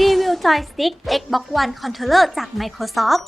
รีวิวจอยสติ๊ก Xbox One Controller จาก Microsoft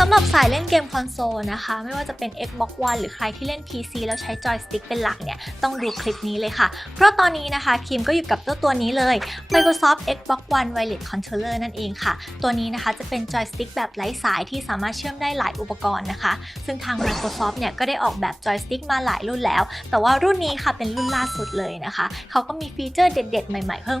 สำหรับสายเล่นเกมคอนโซลนะคะ ไม่ว่าจะเป็น Xbox One หรือใครที่เล่น PC แล้วใช้ Joystick เป็นหลักเนี่ย ต้องดูคลิปนี้เลยค่ะ เพราะตอนนี้นะคะคิมก็อยู่กับเจ้าตัวนี้เลย Microsoft Xbox One Wireless Controller นั่นเองค่ะ ตัวนี้นะคะจะเป็น Joystick แบบไร้สายที่สามารถเชื่อมได้หลายอุปกรณ์นะคะ ซึ่งทาง Microsoft เนี่ยก็ได้ออกแบบ Joystick มาหลายรุ่นแล้ว แต่ว่ารุ่นนี้ค่ะเป็นรุ่นล่าสุดเลยนะคะเขาก็มีฟีเจอร์เด็ด ๆ ใหม่ ๆ เพิ่ม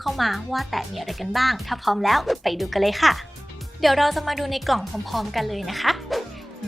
เข้ามาว่าแต่มีอะไรกันบ้าง ถ้าพร้อมแล้วไปดูกันเลยค่ะ เดี๋ยวเราจะมาดูในกล่องพร้อมๆ กันเลยนะคะ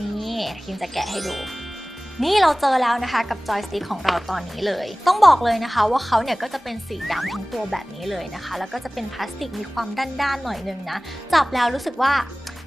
นี่คิมจะแกะให้ดูนี่เราเจอแล้วนะคะกับจอยสติ๊กของเราตอนนี้เลย ต้องบอกเลยนะคะว่าเขาเนี่ยก็จะเป็นสีดำทั้งตัวแบบนี้เลยนะคะ แล้วก็จะเป็นพลาสติกมีความด้านๆหน่อยนึงนะ จับแล้วรู้สึกว่า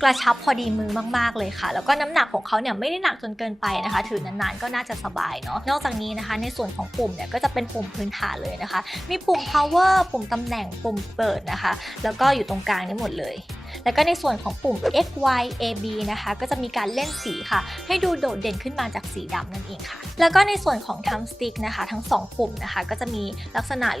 กระชับพอดีมือมากๆเลยค่ะ แล้วก็น้ำหนักของเขาเนี่ยไม่ได้หนักจนเกินไปนะคะ ถือนานๆก็น่าจะสบายเนาะนอกจากนี้นะคะ ในส่วนของปุ่มเนี่ยก็จะเป็นปุ่มพื้นฐานเลยนะคะ มีปุ่ม power ปุ่มตำแหน่งปุ่มเปิดนะคะ แล้วก็อยู่ตรงกลางนี่หมดเลย แล้วก็ในส่วนของปุ่ม X Y A B นะคะ ก็จะมีการเล่นสีค่ะ ให้ดูโดดเด่นขึ้นมาจากสีดำนั่นเองค่ะ แล้วก็ในส่วนของทัมสติ๊กนะคะ ทั้ง 2 ปุ่มนะคะ ก็จะมีลักษณะห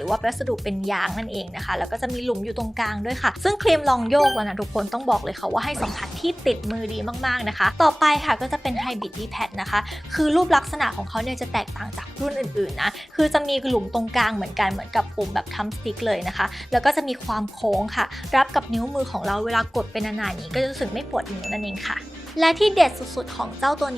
รือว่าวัสดุเป็นยางนั่นเองนะคะ แล้วก็จะมีหลุมอยู่ตรงกลางด้วยค่ะ ซึ่งครีมลองโยกแล้วนะทุกคนต้องบอกเลยค่ะว่าให้สัมผัสที่ติดมือดีมากๆนะคะ ต่อไปค่ะก็จะเป็น Hybrid D-pad นะคะ คือรูปลักษณะของเขาเนี่ยจะแตกต่างจากรุ่นอื่นๆนะคือจะมีหลุมตรงกลางเหมือนกันเหมือนกับปุ่มแบบทัมสติ๊กเลยนะคะ แล้วก็จะมีความโค้งค่ะ รับกับนิ้วมือของเราเวลากดเป็นนานๆนี้ก็จะรู้สึกไม่ปวดนิ้วนั่นเองค่ะ และที่เด็ดสุดๆ ของเจ้าตัว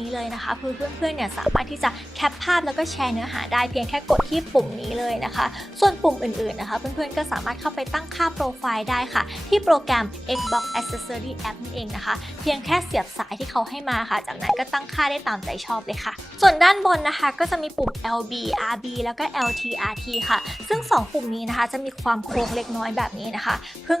นี้เลยนะคะคือเพื่อนๆเนี่ยสามารถที่จะแคปภาพแล้วก็แชร์เนื้อหาได้เพียงแค่กดที่ปุ่มนี้เลยนะคะ ส่วนปุ่มอื่นๆนะคะเพื่อนๆก็สามารถเข้าไปตั้งค่าโปรไฟล์ได้ค่ะ ที่โปรแกรม Xbox Accessory App นั่นเองนะคะ เพียงแค่เสียบสายที่เขาให้มาค่ะ จากนั้นก็ตั้งค่าได้ตามใจชอบเลยค่ะ ส่วนด้านบนนะคะก็จะมีปุ่ม LB RB แล้วก็ LT RT ค่ะ ซึ่ง 2 ปุ่มนี้นะคะจะมีความโค้งเล็กน้อยแบบนี้นะคะ เพิ่ง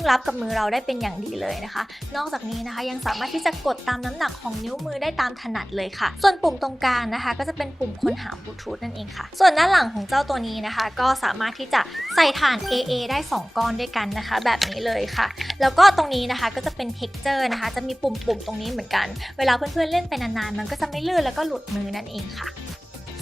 รับกับมือเราได้เป็นอย่างดีเลยนะคะ นอกจากนี้นะคะยังสามารถที่จะกดตามน้ำหนักของนิ้วมือได้ตามถนัดเลยค่ะ ส่วนปุ่มตรงกลางนะคะ ก็จะเป็นปุ่มค้นหาบลูทูธนั่นเองค่ะ ส่วนด้านหลังของเจ้าตัวนี้นะคะ ก็สามารถที่จะใส่ถ่าน AA ได้ 2 ก้อนด้วยกันนะคะ แบบนี้เลยค่ะ แล้วก็ตรงนี้นะคะก็จะเป็น texture นะคะ จะมีปุ่มๆตรงนี้เหมือนกัน เวลาเพื่อนๆเล่นไปนานๆ มันก็จะไม่ลื่นแล้วก็หลุดมือนั่นเองค่ะ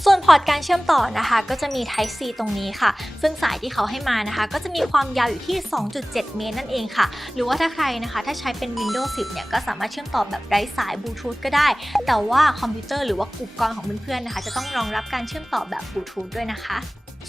ส่วนพอร์ตการเชื่อมต่อนะคะ ก็จะมี Type C ตรงนี้ค่ะ ซึ่งสายที่เขาให้มานะคะ ก็จะมีความยาวอยู่ที่ 2.7 เมตรนั่นเองค่ะ หรือว่าถ้าใครนะคะ ถ้าใช้เป็น Windows 10 เนี่ย ก็สามารถเชื่อมต่อแบบไร้สายบลูทูธก็ได้ แต่ว่าคอมพิวเตอร์หรือว่าอุปกรณ์ของเพื่อนๆนะคะ จะต้องรองรับการเชื่อมต่อแบบบลูทูธด้วยนะคะ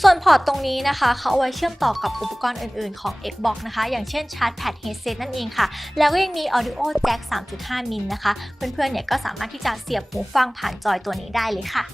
ส่วนพอร์ตตรงนี้นะคะ เขาเอาไว้เชื่อมต่อกับอุปกรณ์อื่นๆ ของ Xbox นะคะ อย่างเช่นชาร์จแพด headset นั่นเองค่ะ แล้วก็ยังมี Audio Jack 3.5 มิลนะคะ เพื่อนๆ เนี่ยก็สามารถที่จะเสียบหูฟังผ่านจอยตัวนี้ได้เลยค่ะ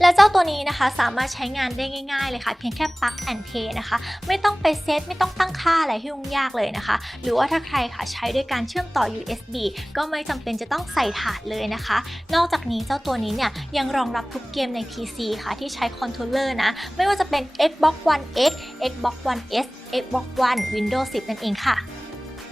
และเจ้าตัวนี้นะคะสามารถใช้งานได้ง่ายๆเลยค่ะ เพียงแค่ปลั๊กแอนเทนะคะ ไม่ต้องไปเซตไม่ต้องตั้งค่าอะไรที่ยุ่งยากเลยนะคะ หรือว่าถ้าใครค่ะใช้ด้วยการเชื่อมต่อ USB ก็ไม่จำเป็นจะต้องใส่ถาดเลยนะคะ นอกจากนี้เจ้าตัวนี้เนี่ยยังรองรับทุกเกมใน PC ค่ะที่ใช้คอนโทรลเลอร์นะ ไม่ว่าจะเป็น Xbox One X Xbox One S Xbox One Windows 10 นั่นเองค่ะ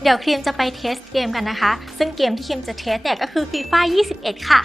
เดี๋ยวครีมจะไปเทสเกมกันนะคะ ซึ่งเกมที่ครีมจะเทสเนี่ยก็คือ FIFA 21 ค่ะ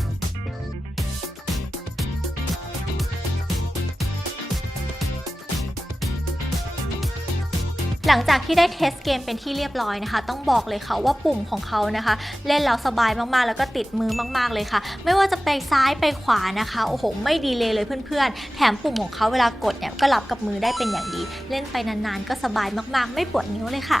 หลังจากที่ได้เทสเกมเป็นที่เรียบร้อยนะคะ ต้องบอกเลยค่ะว่าปุ่มของเขานะคะ เล่นแล้วสบายมากๆ แล้วก็ติดมือมากๆเลยค่ะ ไม่ว่าจะไปซ้ายไปขวานะคะโอ้โหไม่ดีเลยเลยเพื่อนๆ แถมปุ่มของเขาเวลากดเนี่ยก็รับกับมือได้เป็นอย่างดี เล่นไปนานๆ ก็สบายมากๆ ไม่ปวดนิ้วเลยค่ะ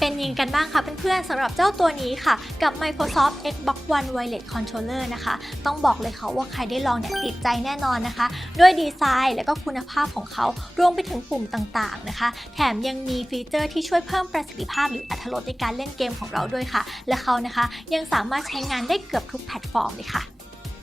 เป็นยังกันบ้างคะเพื่อนๆสำหรับเจ้าตัวนี้ค่ะ กับ Microsoft Xbox One Wireless Controller นะคะ ต้องบอกเลยค่ะว่าใครได้ลองเนี่ยติดใจแน่นอนนะคะ ด้วยดีไซน์และก็คุณภาพของเขารวมไปถึงปุ่มต่างๆนะคะ แถมยังมีฟีเจอร์ที่ช่วยเพิ่มประสิทธิภาพหรืออรรถรสในการเล่นเกมของเราด้วยค่ะ และเขานะคะยังสามารถใช้งานได้เกือบทุกแพลตฟอร์มเลยค่ะ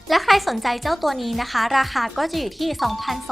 และใครสนใจเจ้าตัวนี้นะคะ ราคาก็จะอยู่ที่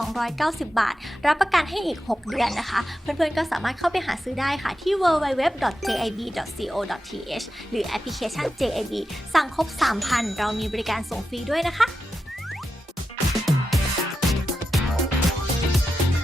2,290 บาท รับประกันให้อีก 6 เดือนนะคะ เพื่อนๆก็สามารถเข้าไปหาซื้อได้ค่ะที่ www.jib.co.th หรือแอปพลิเคชัน JIB สั่งครบ 3,000 เรามีบริการส่งฟรีด้วยนะคะ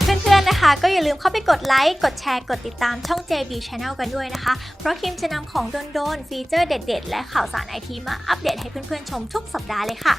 เพื่อนๆนะคะก็อย่าลืมเข้าไปกดไลค์ กดแชร์ กดติดตามช่อง JB Channel กันด้วยนะคะ เพราะคิมจะนำของโดนๆ ฟีเจอร์เด็ด ๆ และข่าวสารไอทีมาอัปเดตให้เพื่อนๆชมทุกสัปดาห์เลยค่ะ